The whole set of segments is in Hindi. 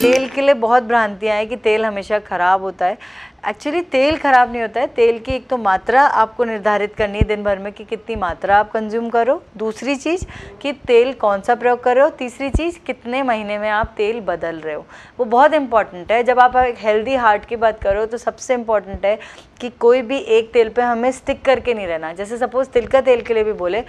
तेल के लिए बहुत भ्रांतियाँ हैं कि तेल हमेशा ख़राब होता है। एक्चुअली तेल ख़राब नहीं होता है। तेल की एक तो मात्रा आपको निर्धारित करनी है दिन भर में कि कितनी मात्रा आप कंज्यूम करो। दूसरी चीज़ कि तेल कौन सा प्रयोग कर रहे हो। तीसरी चीज़, कितने महीने में आप तेल बदल रहे हो। वो बहुत इंपॉर्टेंट है। जब आप एक हेल्दी हार्ट की बात करो तो सबसे इंपॉर्टेंट है कि कोई भी एक तेल पे हमें स्टिक करके नहीं रहना। जैसे सपोज़ तिल का तेल के लिए भी बोले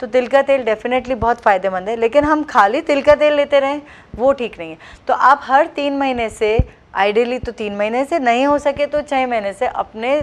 तो तिल का तेल डेफिनेटली बहुत फ़ायदेमंद है। लेकिन हम खाली तिल का तेल लेते रहें, वो ठीक नहीं है। तो आप हर तीन महीने से आइडियली तो तीन महीने से नहीं हो सके तो छः महीने से अपने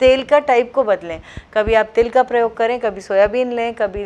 तेल का टाइप को बदलें। कभी आप तिल का प्रयोग करें, कभी सोयाबीन लें, कभी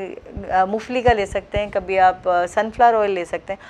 मूंगफली का ले सकते हैं, कभी आप सनफ्लावर ऑयल ले सकते हैं।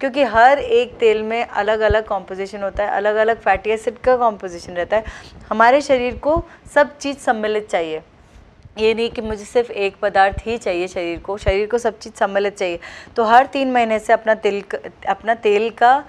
क्योंकि हर एक तेल में अलग अलग कॉम्पोजिशन होता है अलग अलग फैटी एसिड का कॉम्पोजिशन रहता है। हमारे शरीर को सब चीज़ सम्मिलित चाहिए। ये नहीं कि मुझे सिर्फ़ एक पदार्थ ही चाहिए शरीर को शरीर को सब चीज़ सम्मिलित चाहिए। तो हर तीन महीने से अपना तिल अपना तेल का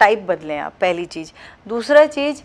टाइप बदलें आप पहली चीज़। दूसरा चीज़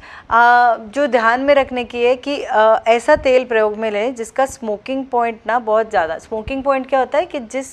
जो ध्यान में रखने की है कि आ, ऐसा तेल प्रयोग में लें जिसका स्मोकिंग पॉइंट ना बहुत ज़्यादा स्मोकिंग पॉइंट क्या होता है कि जिस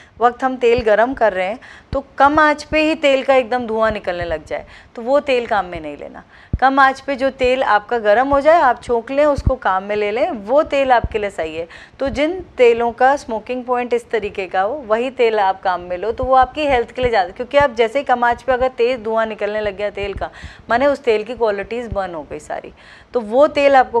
वक्त हम तेल गरम कर रहे हैं तो कम आँच पे ही तेल का एकदम धुआँ निकलने लग जाए तो वो तेल काम में नहीं लेना। कम आँच पे जो तेल आपका गर्म हो जाए, आप छोंक लें, उसको काम में ले लें, वो तेल आपके लिए सही है। तो जिन तेलों का स्मोकिंग पॉइंट इस तरीके का हो, वही तेल आप काम में लो तो वो आपकी हेल्थ के लिए ज़्यादा, क्योंकि आप जैसे ही कम आँच पर अगर तेज़ धुआँ निकलने लग गया तेल का, माने उस तेल की क्वालिटीज़ बर्न हो गई सारी। तो वो तेल आपको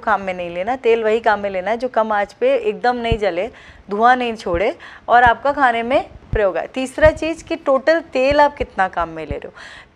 काम में नहीं लेना, तेल वही काम में लेना है जो कम आँच पर एकदम नहीं जले धुआँ नहीं छोड़े और आपका खाने में प्रयोग आए तीसरा चीज़ कि टोटल तेल आप कितना काम में ले रहे हो।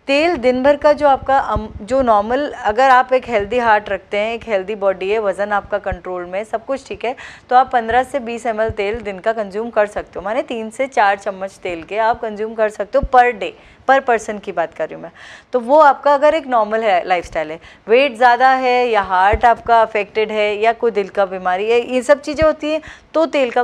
तेल दिन भर का जो आपका जो नॉर्मल अगर आप एक हेल्दी हार्ट रखते हैं, एक हेल्दी बॉडी है, वज़न आपका कंट्रोल में सब कुछ ठीक है तो आप 15 से 20 एम तेल दिन का कंज्यूम कर सकते हो। माने तीन से चार चम्मच तेल के आप कंज्यूम कर सकते हो पर डे पर पर्सन की बात कर रही हूँ मैं। तो वो आपका अगर एक नॉर्मल है लाइफ है वेट ज़्यादा है या हार्ट आपका अफेक्टेड है या कोई दिल का बीमारी है, ये सब चीज़ें होती हैं तो तेल का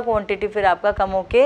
क्वांटिटी फिर आपका कम होके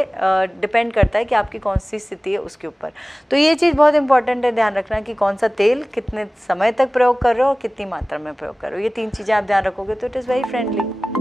डिपेंड करता है कि आपकी कौन सी स्थिति है उसके ऊपर। तो ये चीज़ बहुत इंपॉर्टेंट है ध्यान रखना कि कौन सा तेल कितने समय तक प्रयोग कर रहे हो और कितनी मात्रा में प्रयोग कर रहे हो। ये तीन चीज़ें आप ध्यान रखोगे तो इट इज़ वेरी फ्रेंडली